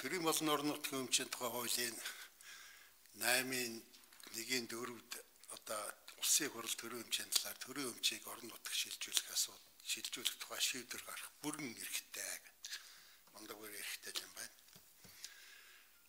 төрийн болон орон нутгийн өмчийн тухай хуулийн 8-ын 1-ийн 4-д одоо улсын хурал төрийн өмчийн талаар төрийн өмчийг орон нутаг шилжүүлэх асуудал шилжүүлэх тухай шийдвэр гарах бүрэн эрхтэй гэдэг. Мондөг бүр эрхтэй юм байна.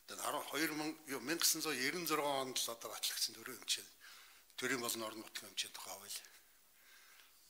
2000 1996 онд л одоо батлагдсан төрийн өмчийн төрийн болон орон нутгийн өмчийн тухай хууль.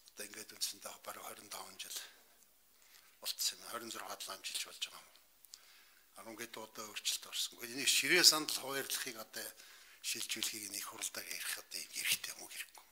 Одоо ингээд үндсэндээ бараг 25 жил болцсон юм. 26 7 жил болж байгаа юм. 10 гээд удаа өөрчлөлт орсон. Гэхдээ энийг ширээ сандал хуваарлахыг одоо шилжүүлэхийг нэг хуралдаар ярих одоо юм хэрэгтэй юм уу хэрэггүй.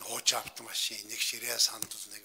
Нууж авт машин нэг ширээ сандал нэг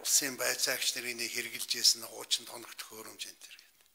улсын байцаагч нарын нэг хэрэгжилж исэн хуучин тоног төхөөрөмж энэ төр гэдэг.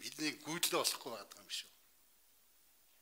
Бидний гүйдлээ болохгүй байдаг юм шүү.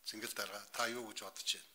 Зингэл дараа та юу гэж бодож байна?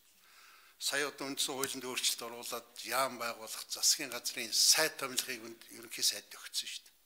Сая одоо үндсэн хуулинд өөрчлөлт оруулаад яам байгуулах засгийн газрын сайд томилхыг ерөнхий сайд өгсөн шүү дээ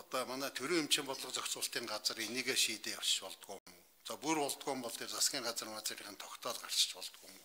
одоо манай төрийн эмчийн бодлого зохицуулалтын газар энийгээ шийдээ явж болдгоо юм. За бүр болдгоо бол тэр засгийн газар мазрын тогтоол гарчиж болдгоо юм.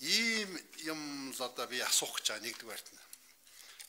Ийм юм л одоо би асуух гэж байгаа нэгдүгээрт нь.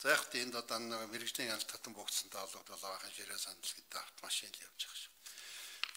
За яг энд одоо мэрэгжлийн яналт татан богцсонтой холбогдол байхын ширээ сандал гэдэг автомашин л явж байгаа шүү.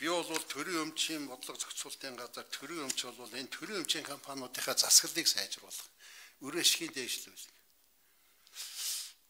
Би бол төрийн өмчийн бодлого зохицуулалтын газар төрийн өмч бол энэ төрийн өмчийн компаниудынхаа засаглалыг сайжруулах, өрөө ашигын дээшлүүлэх,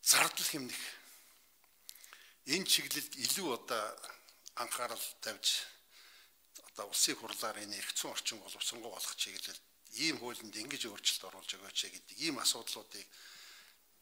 зардал хэмнэх энэ чиглэлд илүү одоо анхаарал тавьж одоо улсын хурлаар энэ эрх зүйн орчин боловсронгуй болох чиглэлд ийм хуулинд ингэж өөрчлөлт оруулж өгөөч гэдэг ийм асуудлуудыг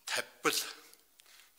тавьбал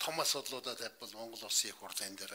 том асуудлуудаа тавьбал Монгол улсын их хурлын дээр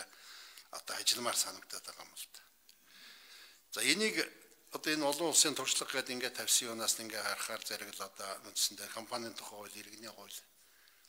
одоо ажилламаар санагдаад байгаа юм л да. За энийг одоо энэ олон улсын туршлага гэдэг ингээд тавьсан юунаас ингээ харахаар зэрэг л одоо үндсэндээ компанийн тухай хууль, иргэний хууль,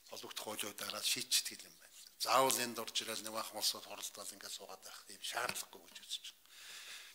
холбогдох хуулиудаараа шийдчихдэг юм байна заавал энд орж ирэл нэг бахан улсууд хуралдаал ингээд суугаад байх юм шаардлагагүй гэж үзэж байна.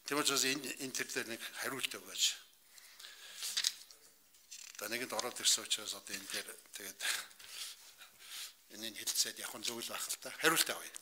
Тийм учраас энэ энэ төр дээр нэг хариулт өгөөч. Одоо нэгэнд ороод ирсэн учраас одоо энэ дээр тэгээд энийг хэлцээд явах нь зөв л байх л та. Хариулт авъя.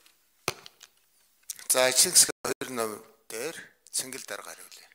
За ажлын хэсэг 2 номер дээр цэнгэл дарга хариулъя.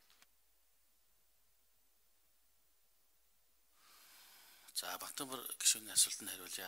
За Бантамбар гишүүний асуултанд хариулъя.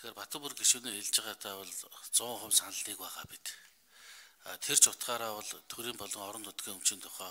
Тэгэхээр Батбүр гишүүнээ хэлж байгаатай бол 100% саналыг байгаа бид. Тэр ч утгаараа бол төрийн болон орон нутгийн өмчийн тухай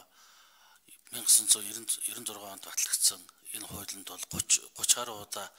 1996 онд батлагдсан энэ хуулинд бол 30 30 гаруй удаа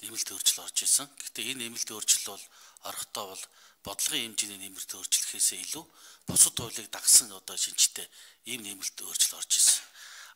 нэмэлт өөрчлөлт орж исэн. Гэхдээ энэ нэмэлт өөрчлөлт бол орохтой бол бодлогын хэмжээний нэмэлт өөрчлөхөөсөө илүү бусад хуулийг дагсан одоо шинжтэй ийм нэмэлт өөрчлөлт орж исэн.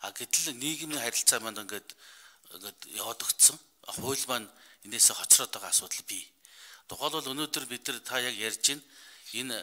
А гэтэл нийгмийн харилцаа маань ингээд ингээд яваад өгцөн. Хууль маань энээсээ хоцроод байгаа асуудал бий. Тухайлбал өнөөдөр бид нар та яг ярьж байна энэ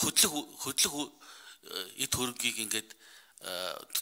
хөдлөх хөдлөх эд хөрөнгийг ингээд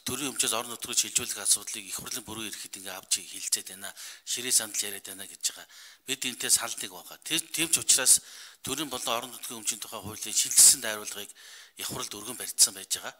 төрийн өмчөөс орон нутгаар шилжүүлэх асуудлыг их хурлын бүрэн ирэхэд ингээ авч хилцээд байна. Ширээ сандал яриад байна гэж байгаа. Бид энтэй санал нэг байгаа. Тийм ч учраас төрийн болон орон нутгийн өмчийн тухай хуулийн шилжсэн дайруулгыг их хурлд өргөн барьдсан байж байгаа.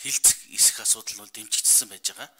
Хилцэх эсэх асуудал бол дэмжигдсэн байж байгаа.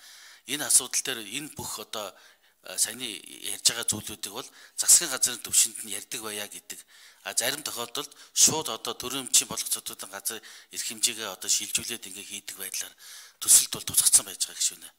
Энэ асуудал дээр энэ бүх одоо Э, саяны ярьж байгаа зүйлүүдийг бол засгийн газрын төвшөнд нь ярьдаг байя гэдэг. А зарим тохиолдолд шууд одоо төрөмчийн болгоцоотуудын газар эрх хэмжээгээ одоо шилжүүлээд ингээ хийдэг байдлаар төсөлд бол тусгацсан байж байгаа гişүнэ.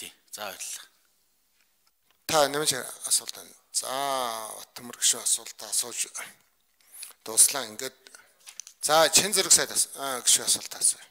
Тий. За баярлалаа. Та нэмж асуулт байна. За Батмөр гişүү асуултаа асууж дууслаа ингээд за чин зэрэг сайд гişүү асуулт асуу.